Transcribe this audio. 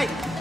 lên